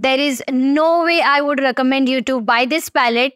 There is no way I would recommend you to buy this palette.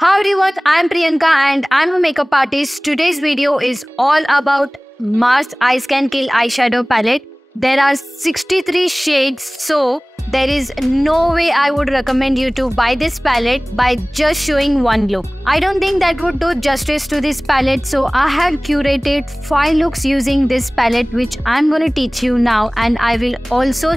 Hi everyone, I'm Priyanka and I'm a makeup artist. Today's video is all about Mars Eyes Can Kill eyeshadow palette. There are 63 shades, so there is no way I would recommend you to buy this palette by just showing one look. I don't think that would do justice to this palette, so I have curated 5 looks using this palette which I'm gonna teach you now and I will also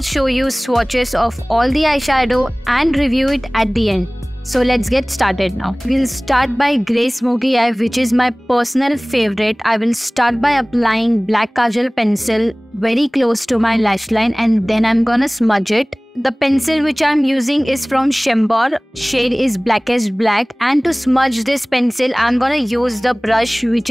show you swatches of all the eyeshadow and review it at the end. So let's get started now. We'll start by Grey Smoky Eye which is my personal favorite. I will start by applying black kajal pencil very close to my lash line and then I'm gonna smudge it the pencil which I'm using is from Chambor, shade is blackest black and to smudge this pencil I'm gonna use the brush which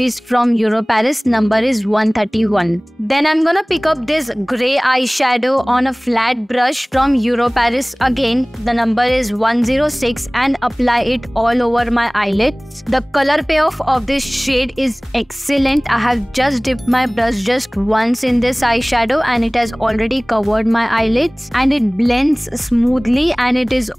is from Europaris, number is 131. Then I'm gonna pick up this grey eyeshadow on a flat brush from Europaris again, the number is 106 and apply it all over my eyelids. The color payoff of this shade is excellent. I have just dipped my brush just once in this eyeshadow and it has already covered my eyelids and it blends smoothly and it is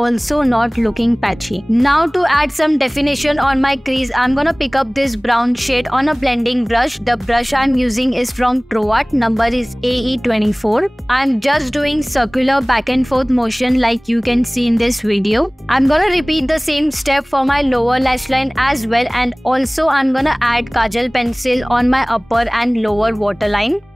also not looking patchy. Now to add some definition on my crease, I'm gonna pick up this brown shade on a blending brush. The brush I'm using is from Pro Art, number is AE24. I'm just doing circular back and forth motion like you can see in this video. I'm gonna repeat the same step for my lower lash line as well and also I'm gonna add kajal pencil on my upper and lower waterline.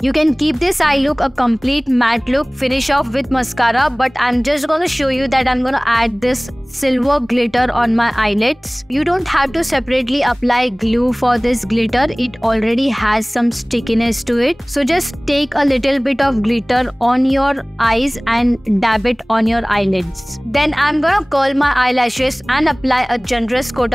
You can keep this eye look a complete matte look, finish off with mascara but I'm just gonna show you that I'm gonna add this silver glitter on my eyelids. You don't have to separately apply glue for this glitter. It already has some stickiness to it. So just take a little bit of glitter on your eyes and dab it on your eyelids. Then I'm gonna curl my eyelashes and apply a generous coat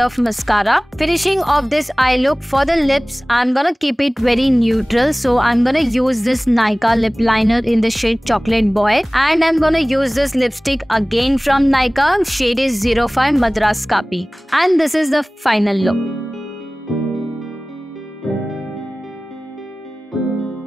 of mascara. Finishing off this eye look for the lips, I'm gonna keep it very neutral. So I'm gonna use this Nykaa lip liner in the shade Chocolate Boy and I'm gonna use this lipstick again from Nykaa. Shade is 05 Madras Coffee. And this is the final look.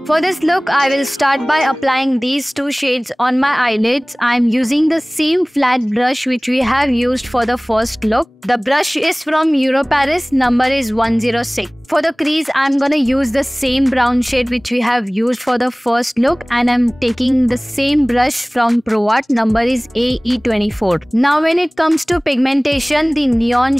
For this look, I will start by applying these two shades on my eyelids. I'm using the same flat brush which we have used for the first look. The brush is from Europaris, number is 106. For the crease, I'm gonna use the same brown shade which we have used for the first look and I'm taking the same brush from Pro Art, number is AE24. Now when it comes to pigmentation, the neon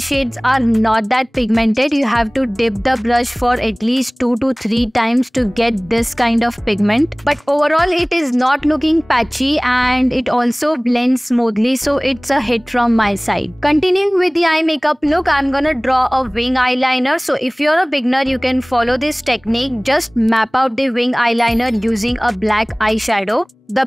shades are not that pigmented. You have to dip the brush for at least 2 to 3 times to get this kind of pigment. But overall, it is not looking patchy and it also blends smoothly so it's a hit from my side. Continuing with the eye makeup look, I'm gonna draw a wing eyeliner. So if you're a big beginner, you can follow this technique. Just map out the wing eyeliner using a black eyeshadow. The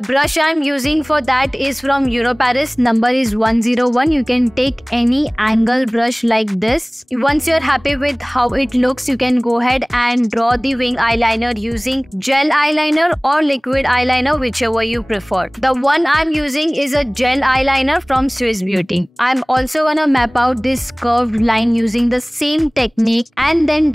brush I'm using for that is from Europaris. Number is 101. You can take any angle brush like this. Once you're happy with how it looks, you can go ahead and draw the wing eyeliner using gel eyeliner or liquid eyeliner, whichever you prefer. The one I'm using is a gel eyeliner from Swiss Beauty. I'm also gonna map out this curved line using the same technique and then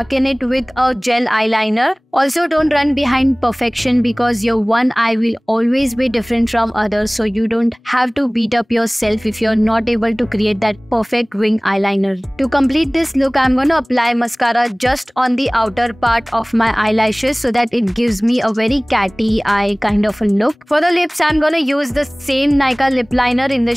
darken it with a gel eyeliner. Also, don't run behind perfection because your one eye will always be different from others so you don't have to beat up yourself if you're not able to create that perfect wing eyeliner. To complete this look, I'm to apply mascara just on the outer part of my eyelashes so that it gives me a very catty eye kind of a look. For the lips, I'm to use the same Nykaa lip liner in the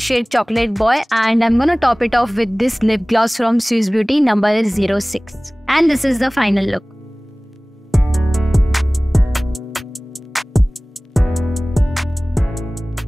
shade Chocolate Boy and I'm to top it off with this lip gloss from Swiss Beauty number is 06. And this is the final look.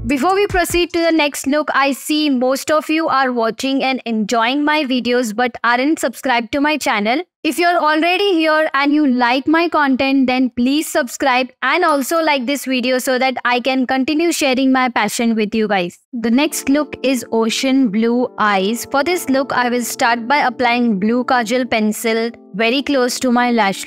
Before we proceed to the next look, I see most of you are watching and enjoying my videos but aren't subscribed to my channel. If you're already here and you like my content, then please subscribe and also like this video so that I can continue sharing my passion with you guys. The next look is Ocean Blue Eyes. For this look, I will start by applying blue kajal pencil very close to my lash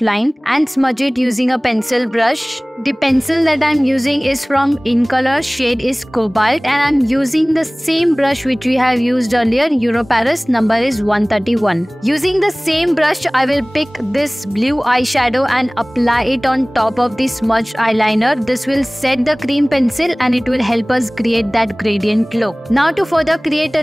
line and smudge it using a pencil brush. The pencil that I'm using is from Incolor, shade is Cobalt and I'm using the same brush which we have used earlier, Europaris, number is 131. Using the same brush, I will pick this blue eyeshadow and apply it on top of the smudged eyeliner. This will set the cream pencil and it will help us create that gradient look. Now to further create a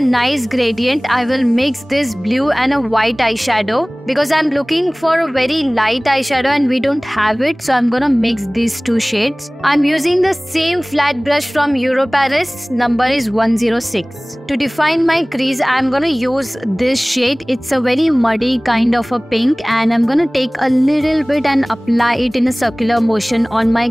nice gradient, I will mix this blue and a white eyeshadow because I'm looking for a very light eyeshadow and we don't have it. So I'm gonna mix these two shades. I'm using the same flat brush from Euro Paris Number is 106. To define my crease, I'm gonna use this shade. It's a very muddy kind of a pink and I'm gonna take a little bit and apply it in a circular motion on my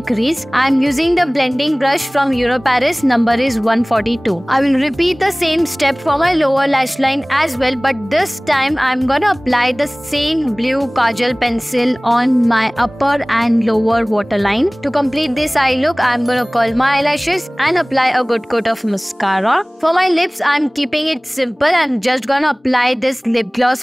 crease. I'm using the blending brush from Euro Paris Number is 142. I will repeat the same step for my lower lash line as well but this time I'm gonna apply the same blue kajal pencil on my upper and lower waterline. To complete this eye look, I'm gonna curl my eyelashes and apply a good coat of mascara. For my lips, I'm keeping it simple. I'm just gonna apply this lip gloss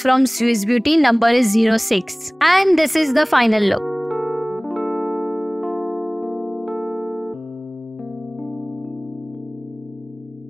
from Swiss Beauty. Number is 06. And this is the final look.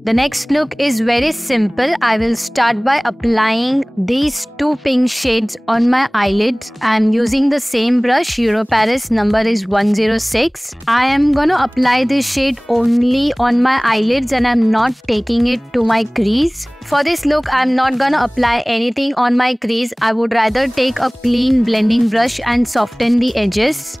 The next look is very simple. I will start by applying these two pink shades on my eyelids. I am using the same brush, Euro Paris number is 106. I am gonna apply this shade only on my eyelids and I'm not taking it to my crease. For this look, I'm not gonna apply anything on my crease. I would rather take a clean blending brush and soften the edges.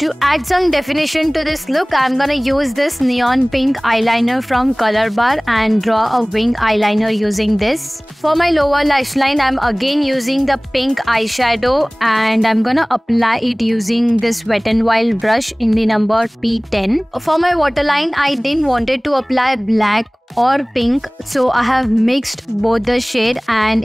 To add some definition to this look, I'm gonna use this neon pink eyeliner from Color Bar and draw a wing eyeliner using this. For my lower lash line, I'm again using the pink eyeshadow and I'm gonna apply it using this Wet n Wild brush in the number P10. For my waterline, I didn't wanted to apply black or pink so I have mixed both the shade and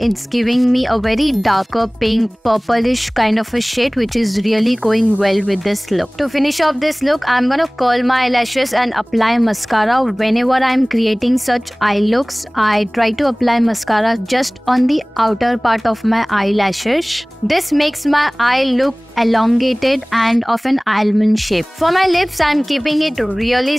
it's giving me a very darker pink purplish kind of a shade which is really going well with this look. To finish off this look I'm gonna curl my eyelashes and apply mascara. Whenever I'm creating such eye looks I try to apply mascara just on the outer part of my eyelashes. This makes my eye look elongated and of an almond shape. For my lips, I'm keeping it really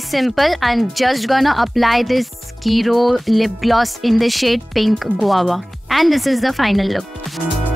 simple. I'm just gonna apply this Kiro lip gloss in the shade Pink Guava. And this is the final look.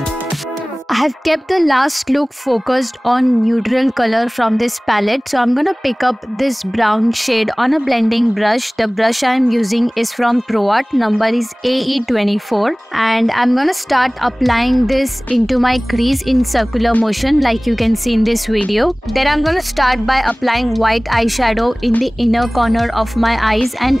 Have kept the last look focused on neutral color from this palette. So I'm going to pick up this brown shade on a blending brush. The brush I'm using is from Pro Art. Number is AE24. And I'm going to start applying this into my crease in circular motion like you can see in this video. Then I'm going to start by applying white eyeshadow in the inner corner of my eyes and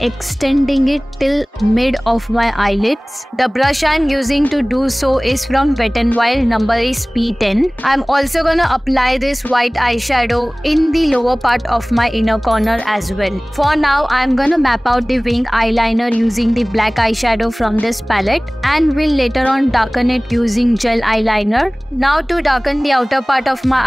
extending it till mid of my eyelids. The brush I'm using to do so is from Wet n Wild number number is P10. I'm also gonna apply this white eyeshadow in the lower part of my inner corner as well. For now, I'm gonna map out the wing eyeliner using the black eyeshadow from this palette and will later on darken it using gel eyeliner. Now to darken the outer part of my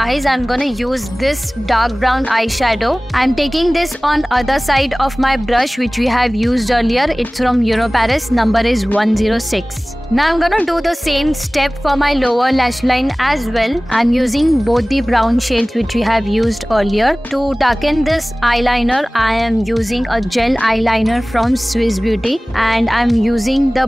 eyes, I'm gonna use this dark brown eyeshadow. I'm taking this on other side of my brush which we have used earlier. It's from Europaris, number is 106. Now I'm gonna do the same step for my lower lash line as well. I'm using both the brown shades which we have used earlier. To darken this eyeliner, I am using a gel eyeliner from Swiss Beauty and I'm using the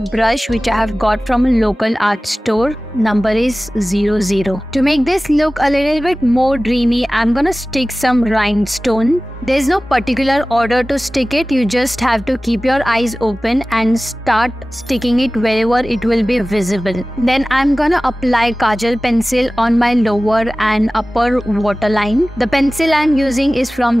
brush which I have got from a local art store. Number is 00. To make this look a little bit more dreamy, I'm gonna stick some rhinestone there's no particular order to stick it, you just have to keep your eyes open and start sticking it wherever it will be visible. Then I'm gonna apply kajal pencil on my lower and upper waterline. The pencil I'm using is from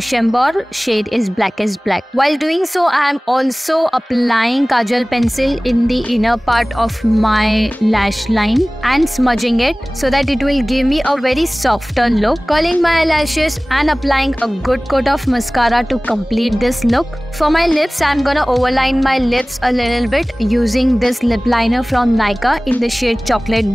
Chambor, shade is blackest black. While doing so, I'm also applying kajal pencil in the inner part of my lash line and smudging it so that it will give me a very softer look. Curling my eyelashes and applying a good coat of mascara to complete this look. For my lips, I'm gonna overline my lips a little bit using this lip liner from Nykaa in the shade Chocolate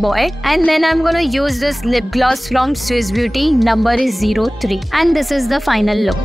Boy. And then I'm gonna use this lip gloss from Swiss Beauty, number is 03. And this is the final look.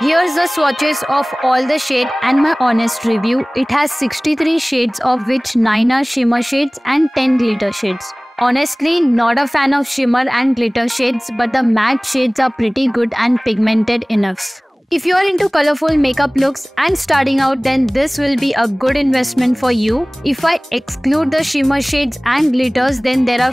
Here's the swatches of all the shade and my honest review. It has 63 shades of which 9 are shimmer shades and 10 glitter shades. Honestly, not a fan of shimmer and glitter shades, but the matte shades are pretty good and pigmented enough. If you are into colorful makeup looks and starting out then this will be a good investment for you. If I exclude the shimmer shades and glitters then there are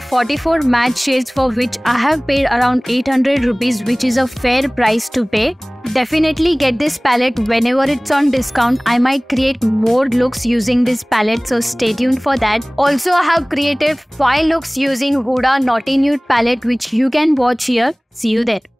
44 matte shades for which I have paid around 800 rupees which is a fair price to pay. Definitely get this palette whenever it's on discount. I might create more looks using this palette so stay tuned for that. Also I have created 5 looks using Huda Naughty Nude palette which you can watch here. See you there.